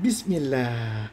Bismillah.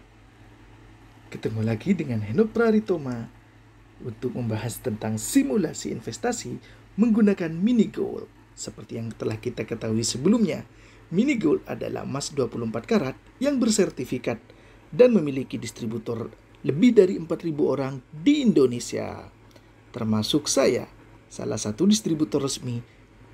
Ketemu lagi dengan Heno Praritoma untuk membahas tentang simulasi investasi menggunakan mini gold. Seperti yang telah kita ketahui sebelumnya, mini gold adalah emas 24 karat yang bersertifikat dan memiliki distributor lebih dari 4.000 orang di Indonesia. Termasuk saya, salah satu distributor resmi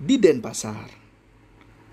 di Denpasar.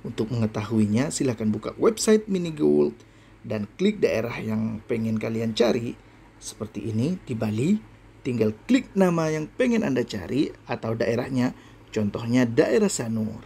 Untuk mengetahuinya, silakan buka website Mini Gold dan klik daerah yang pengen kalian cari. Seperti ini di Bali, tinggal klik nama yang pengen Anda cari atau daerahnya, contohnya daerah Sanur.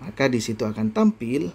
Maka di situ akan tampil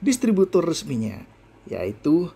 distributor resminya, yaitu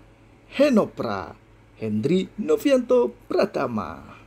Henopra, Hendri Novianto Pratama.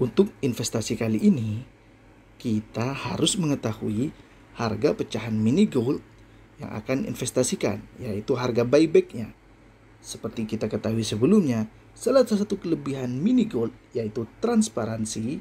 Untuk investasi kali ini, kita harus mengetahui harga pecahan mini gold yang akan investasikan, yaitu harga buybacknya. Seperti kita ketahui sebelumnya, salah satu kelebihan mini gold yaitu transparansi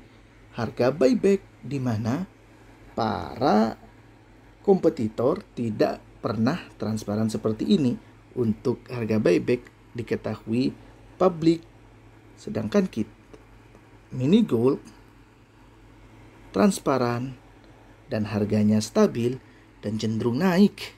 harga buyback di mana para kompetitor tidak pernah transparan seperti ini untuk harga buyback diketahui publik sedangkan kit mini gold transparan dan harganya stabil dan cenderung naik.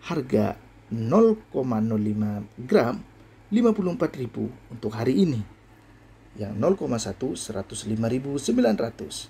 Harga 0,05 gram 54.000 untuk hari ini. Yang 0,1 105.900.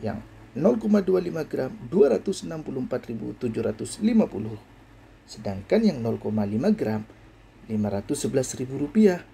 Yang 0,25 gram 264.750. Sedangkan yang 0,5 gram 511.000 rupiah.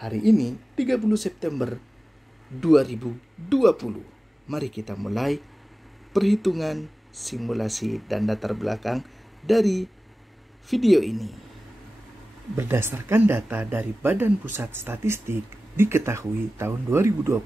Hari ini 30 September 2020. Mari kita mulai perhitungan, simulasi, dan latar belakang dari video ini. Berdasarkan data dari Badan Pusat Statistik, diketahui tahun 2020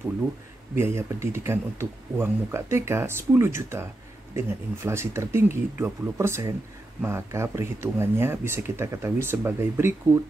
biaya pendidikan untuk uang muka TK 10 juta dengan inflasi tertinggi 20%, maka perhitungannya bisa kita ketahui sebagai berikut.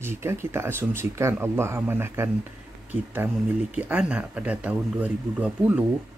Jika kita asumsikan Allah amanahkan kita memiliki anak pada tahun 2020,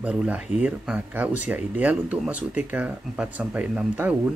baru lahir, maka usia ideal untuk masuk TK 4 sampai 6 tahun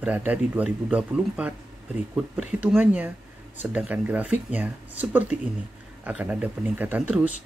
berada di 2024. Berikut perhitungannya. Sedangkan grafiknya seperti ini. Akan ada peningkatan terus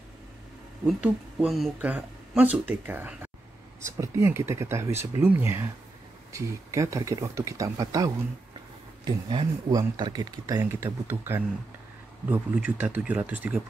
untuk uang muka masuk TK. Seperti yang kita ketahui sebelumnya, jika target waktu kita 4 tahun dengan uang target kita yang kita butuhkan 20.736.000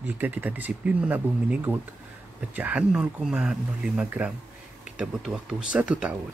jika kita disiplin menabung mini gold pecahan 0,05 gram kita butuh waktu satu tahun.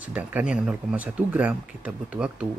Sedangkan yang 0,1 gram kita butuh waktu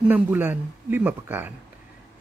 6 bulan 5 pekan.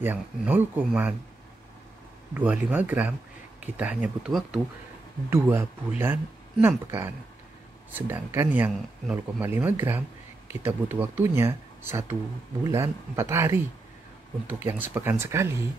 Yang 0,25 gram kita hanya butuh waktu 2 bulan 6 pekan. Sedangkan yang 0,5 gram kita butuh waktunya 1 bulan 4 hari. Untuk yang sepekan sekali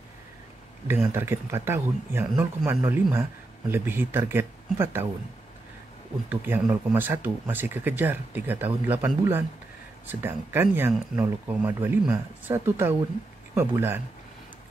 dengan target 4 tahun yang 0,05 melebihi target 4 tahun. Untuk yang 0,1 masih kekejar 3 tahun 8 bulan, sedangkan yang 0,25 1 tahun 5 bulan.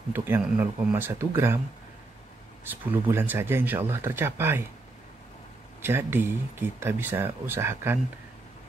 Untuk yang 0,1 gram 10 bulan saja insya Allah tercapai. Jadi kita bisa usahakan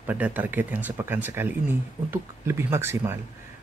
pada target yang sepekan sekali ini untuk lebih maksimal.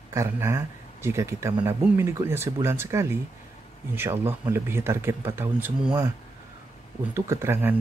Karena jika kita menabung mini goldnya sebulan sekali, insya Allah melebihi target 4 tahun semua. Untuk keterangan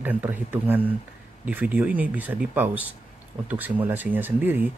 dan perhitungan di video ini bisa di pause. Untuk simulasinya sendiri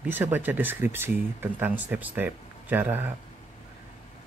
bisa baca deskripsi tentang step-step cara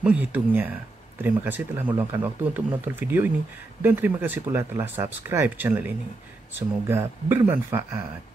menghitungnya. Terima kasih telah meluangkan waktu untuk menonton video ini dan terima kasih pula telah subscribe channel ini. Semoga bermanfaat.